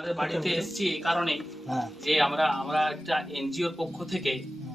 আমাদের বাড়িতে এসেছি এই কারণে হ্যাঁ। যে আমরা আমরা একটা এনজিওর পক্ষ থেকে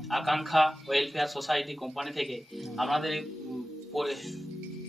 আকাঙ্ক্ষা ওয়েলফেয়ার সোসাইটি কোম্পানি থেকে আমাদের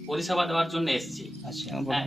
পরিষেবা দেওয়ার জন্য এসেছি। আচ্ছা। হ্যাঁ।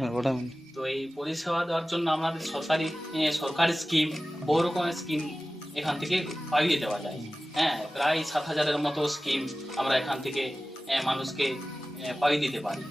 তো এই পরিষেবা দেওয়ার জন্য আমাদের সরকারি সরকারি স্কিম বহু রকমের স্কিম এখান থেকে পাইয়ে দেওয়া যায়। হ্যাঁ প্রায় সাত হাজারের মতো স্কিম আমরা এখান থেকে মানুষকে পাইয়ে দিতে পারি।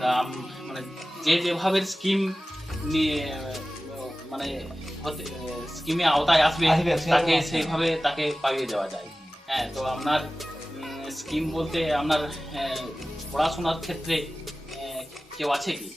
তা মানে যে যেভাবে স্কিম নিয়ে মানে স্কিমে আওতায় আসবে তাকে সেইভাবে তাকে পাইয়ে দেওয়া যায়। হ্যাঁ তো আপনার স্কিম বলতে আপনার পড়াশোনার ক্ষেত্রে কেউ আছে কি?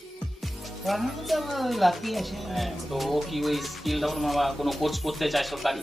হ্যাঁ, তো ও কি ওই স্কিল ডেভেলপমেন্ট বা কোনো কোর্স করতে চায় সরকারি?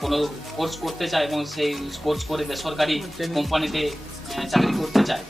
কোনো কোর্স করতে চায় এবং সেই কোর্স করে বেসরকারি কোম্পানিতে চাকরি করতে চায়?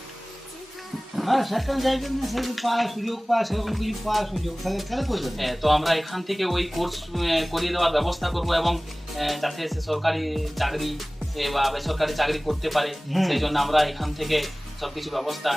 তো আমরা এখান থেকে ওই কোর্স করিয়ে দেওয়ার ব্যবস্থা করব এবং যাতে সে সরকারি চাকরি বা বেসরকারি চাকরি করতে পারে সেই জন্য আমরা এখান থেকে সবকিছু ব্যবস্থা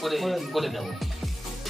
করে করে দেবো।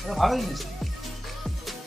এটা ভালো জিনিস।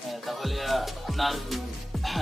হ্যাঁ, তাহলে আপনার উম,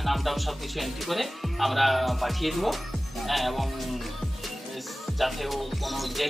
নামটাম সব কিছু এন্ট্রি করে আমরা পাঠিয়ে দেবো। হ্যাঁ। এবং আহ, যাতে ও কোনো যে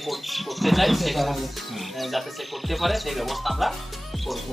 করতে চায় সে যাতে সে করতে পারে সেই ব্যবস্থা আমরা করব।